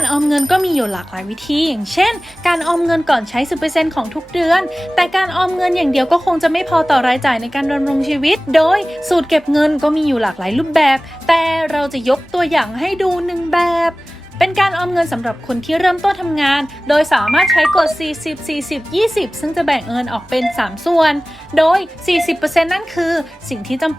การออมเงินก็มีอยู่หลากหลายวิธี อย่างเช่น การออมเงินก่อนใช้ 10%ของทุกเดือน แต่การออมเงินอย่างเดียวก็คงจะไม่พอต่อรายจ่ายในการดำรงชีวิต โดยสูตรเก็บเงินก็มีอยู่หลากหลายรูปแบบ แต่เราจะยกตัวอย่างให้ดูหนึ่งแบบ เป็นการออมเงินสำหรับคนที่เริ่มต้นทำงาน โดยสามารถใช้กฎ 40 40 20 ซึ่งจะแบ่งเงินออกเป็น 3 ส่วน โดย 40%นั่นคือสิ่งที่จำเ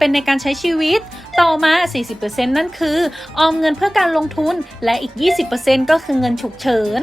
ป็นในการใช้ชีวิต ต่อมา 40%นั่นคือออมเงินเพื่อการลงทุน และอีก 20%ก็คือเงินฉุกเฉิน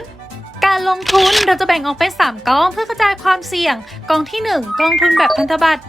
การลงทุนเราจะแบ่งออกเป็น 3กองเพื่อกระจายความเสี่ยง กองที่ 1 กองทุนแบบพันธบัตร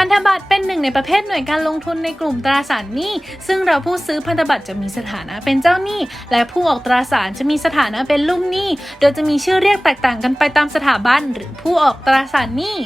พันธบัตรเป็นหนึ่งในประเภทหน่วยการลงทุนในกลุ่มตราสารหนี้ ซึ่งเราผู้ซื้อพันธบัตรจะมีสถานะเป็นเจ้าหนี้ และผู้ออกตราสารจะมีสถานะเป็นลูกหนี้ โดยจะมีชื่อเรียกแตกต่างกันไปตามสถาบันหรือผู้ออกตราสารหนี้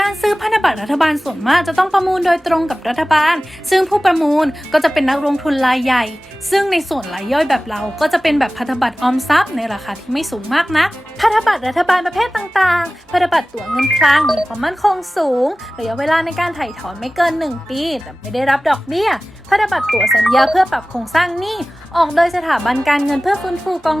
การซื้อพันธบัตรรัฐบาลส่วนมากจะต้องประมูลโดยตรงกับรัฐบาล ซึ่งผู้ประมูลก็จะเป็นนักลงทุนรายใหญ่ ซึ่งในส่วนรายย่อยแบบเราก็จะเป็นแบบพันธบัตรออมทรัพย์ในราคาที่ไม่สูงมากนักพันธบัตรรัฐบาลประเภทต่างๆพันธบัตรตั๋วเงินคลังมีความมั่นคงสูงระยะเวลาในการถ่ายถอนไม่เกิน 1 ปี แต่ไม่ได้รับดอกเบี้ยพันธบัตรตั๋วสัญญาเพื่อปรับโครงสร้างหนี้ออกโดยสถาบันการเงินเพื่อฟื้นฟูกอง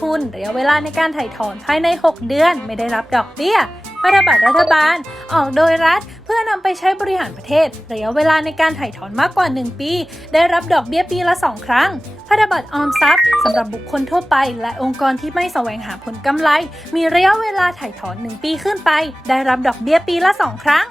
ทุน ระยะเวลาในการถ่ายถอนภายใน 6 เดือน ไม่ได้รับดอกเบี้ย พันธบัตรรัฐบาล ออกโดยรัฐ เพื่อนำไปใช้บริหารประเทศ ระยะเวลาในการถ่ายถอนมากกว่า 1 ปี ได้รับดอกเบี้ยปีละ 2 ครั้งพันธบัตรออมทรัพย์สำหรับบุคคลทั่วไป และองค์กรที่ไม่แสวงหาผลกำไร มีระยะเวลาถ่ายถอน 1 ปีขึ้นไป ได้รับดอกเบี้ยปีละ 2 ครั้ง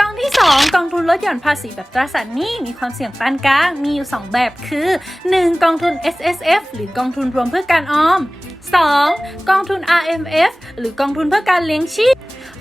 กองที่ 2 กองทุนลดหย่อนภาษีแบบตราสารหนี้มีความเสี่ยงปานกลางมีอยู่ 2 แบบคือ 1. กองทุน S S F หรือกองทุนรวมเพื่อการออม 2. กองทุน R M F หรือกองทุนเพื่อการเลี้ยงชีพ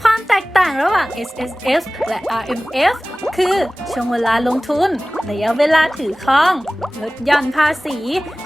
ความแตกต่างระหว่าง S S F และ R M F คือช่วงเวลาลงทุน ระยะเวลาถือครอง ลดหย่อนภาษี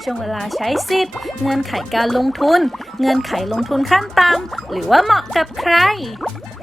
ช่วงเวลาใช้สิทธิ์ เงื่อนไขการลงทุน เงื่อนไขลงทุนขั้นต่ำหรือว่าเหมาะกับใคร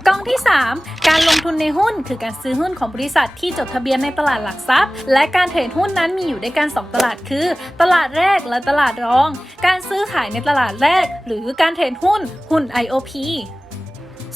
กองที่ 3 การลงทุนในหุ้น คือการซื้อหุ้นของบริษัทที่จดทะเบียนในตลาดหลักทรัพย์ และการเทรดหุ้นนั้นมีอยู่ด้วยกัน 2 ตลาดคือ ตลาดแรกและตลาดรอง การซื้อขายในตลาดแรก หรือการเทรดหุ้นหุ้น IOP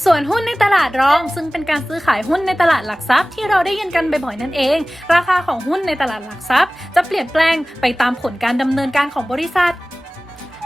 ส่วนหุ้นในตลาดรอง ซึ่งเป็นการซื้อขายหุ้นในตลาดหลักทรัพย์ที่เราได้ยินกันบ่อยๆนั่นเอง ราคาของหุ้นในตลาดหลักทรัพย์ จะเปลี่ยนแปลงไปตามผลการดำเนินการของบริษัท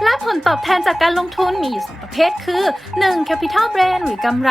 และผลตอบแทนจากการลงทุนมีอยู่ 2 ประเภทคือ 1. Capital Gain หรือกำไร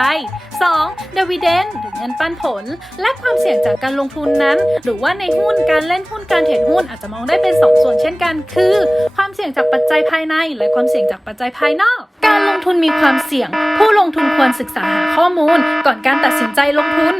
2. Dividend หรือเงินปันผล และความเสี่ยงจากการลงทุนนั้น หรือว่าในหุ้นการเล่นหุ้นการเทรดหุ้นอาจจะมองได้เป็น 2 ส่วนเช่นกัน คือ ความเสี่ยงจากปัจจัยภายใน และความเสี่ยงจากปัจจัยภายนอกการ งทุนมีความเสี่ยง ผู้ลงทุนควรศึกษาหาข้อมูลก่อนการตัดสินใจลงทุน